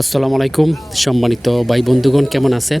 আসসালামু আলাইকুম। সম্মানিত ভাই বন্ধুগণ, কেমন আছেন?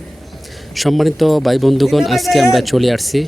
সম্মানিত ভাই বন্ধুগণ, আজকে আমরা চলে আসছি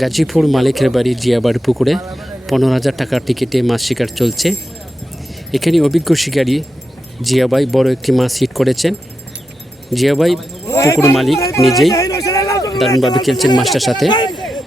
গাজীপুর মালিকের বাড়ি জিয়াবাড়ি পুকুরে। পনেরো হাজার টাকার টিকিটে মাছ শিকার চলছে। এখানে অভিজ্ঞ শিকারী জিয়াবাই বড় একটি মাছ হিট করেছেন। জিয়াবাই পুকুর মালিক নিজেই দারুণভাবে খেলছেন মাছটার সাথে।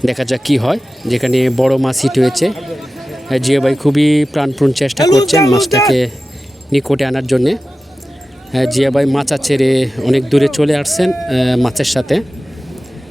দেখা যাক কি হয়। যেখানে বড় মাছ হিট হয়েছে। জিয়াবাই খুবই প্রাণপূর্ণ চেষ্টা করছেন মাছটাকে নিকটে আনার জন্যে। জিয়া ভাই মাচা ছেড়ে অনেক দূরে চলে আসছেন মাছের সাথে।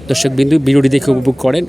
দর্শক বিন্দু বিরোধী দেখে উপভোগ করেন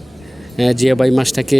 জিয়া ভাই মাছটাকে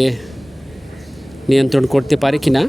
নিয়ন্ত্রণ করতে পারে কি না।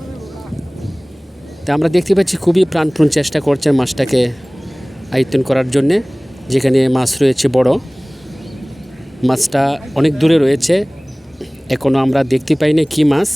তা আমরা দেখতে পাচ্ছি খুবই প্রাণপূর্ণ চেষ্টা করছেন মাছটাকে আয়ত্তন করার জন্যে, যেখানে মাছ রয়েছে বড়। মাছটা অনেক দূরে রয়েছে এখনও আমরা দেখতে পাইনি কী মাছ।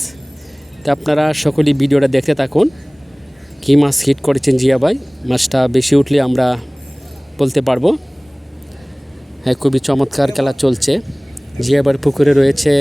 তা আপনারা সকলেই ভিডিওটা দেখতে থাকুন। কী মাছ হিট করেছেন জিয়া ভাই? মাছটা বেশি উঠলে আমরা বলতে পারব। হ্যাঁ খুবই চমৎকার খেলা চলছে। জিয়াবার পুকুরে রয়েছে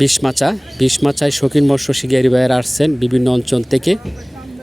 বিষ মাচা। বিষ মাচায় শৌখিন মৎস্য শিকারি ভাইয়েরা আসছেন বিভিন্ন অঞ্চল থেকে।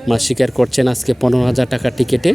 মাছ শিকার করছেন আজকে পনেরো হাজার টাকার টিকিটে।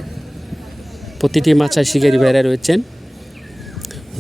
প্রতিটি মাচায় শিকারি ভাইয়েরা রয়েছেন।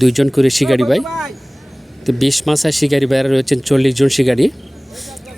দুইজন করে শিকারি ভাই। তো বিশ মাছায় শিকারী ভাইয়েরা রয়েছেন চল্লিশ জন শিকারী।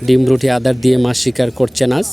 ডিম রুটি আদার দিয়ে মাছ শিকার করছেন আজ।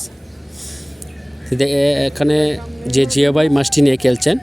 এখানে যে জিয়াবাই মাছটি নিয়ে খেলছেন,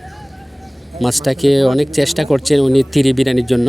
মাছটাকে অনেক চেষ্টা করছেন উনি তিরি বিরিয়ানির জন্য।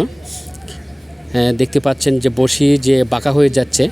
দেখতে পাচ্ছেন যে বসি যে বাঁকা হয়ে যাচ্ছে,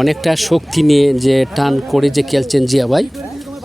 অনেকটা শক্তি নিয়ে যে টান করে যে খেলছেন জিয়াবাই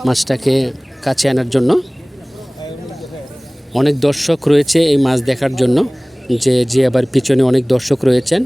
মাছটাকে কাছে আনার জন্য। অনেক দর্শক রয়েছে এই মাছ দেখার জন্য, যে জিয়াবার পিছনে অনেক দর্শক রয়েছেন,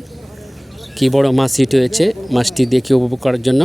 কি বড় মাছ হিট হয়েছে মাছটি দেখে উপভোগ করার জন্য।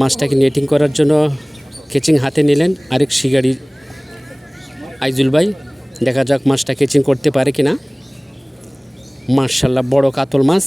মাছটাকে নেটিং করার জন্য কেচিং হাতে নিলেন আরেক শিকারি আইজুল ভাই। দেখা যাক মাছটা কেচিং করতে পারে কি না মার্শাল্লাহ বড় কাতল মাছ।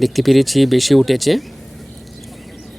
দেখতে পেরেছি বেশি উঠেছে।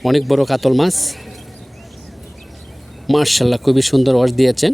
অনেক বড় কাতল মাছ। মার্শাল্লাহ খুবই সুন্দর অস দিয়েছেন।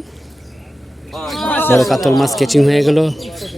বড় কাতল মাছ কেচিং হয়ে গেল।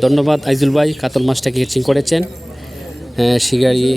ধন্যবাদ আইজুল ভাই কাতল মাছটাকে কেচিং করেছেন। হ্যাঁ, শিকারি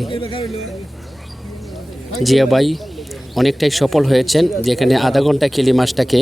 জিয়া ভাই। অনেকটাই সফল হয়েছেন, যেখানে আধা ঘণ্টা কেলি মাছটাকে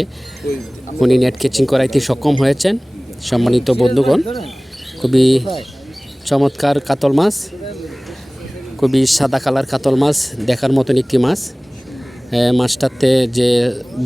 উনি নেট কেচিং করাইতে সক্ষম হয়েছেন। সম্মানিত বন্ধুগণ, খুবই চমৎকার কাতল মাছ, খুবই সাদা কালার কাতল মাছ, দেখার মতন একটি মাছ। মাছটাতে যে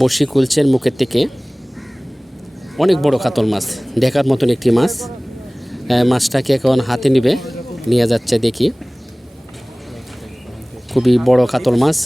বসি খুলছেন মুখের থেকে, অনেক বড় কাতল মাছ, দেখার মতন একটি মাছ। মাছটাকে এখন হাতে নিবে, নিয়ে যাচ্ছে দেখি। খুবই বড় কাতল মাছ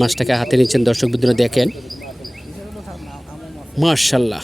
মাছটাকে হাতে নিচ্ছেন। দর্শক বিদ্রোহ দেখেন। মার্শাল্লাহ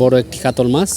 বড় একটি কাতল মাছ।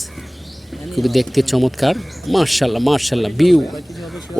খুবই দেখতে চমৎকার। মার্শাল্লাহ মার্শাল্লাহ বিউ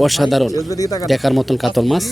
অসাধারণ। দেখার মতন কাতল মাছ।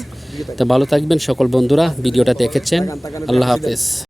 তো ভালো থাকবেন সকল বন্ধুরা। ভিডিওটা দেখেছেন। আল্লাহ হাফেজ।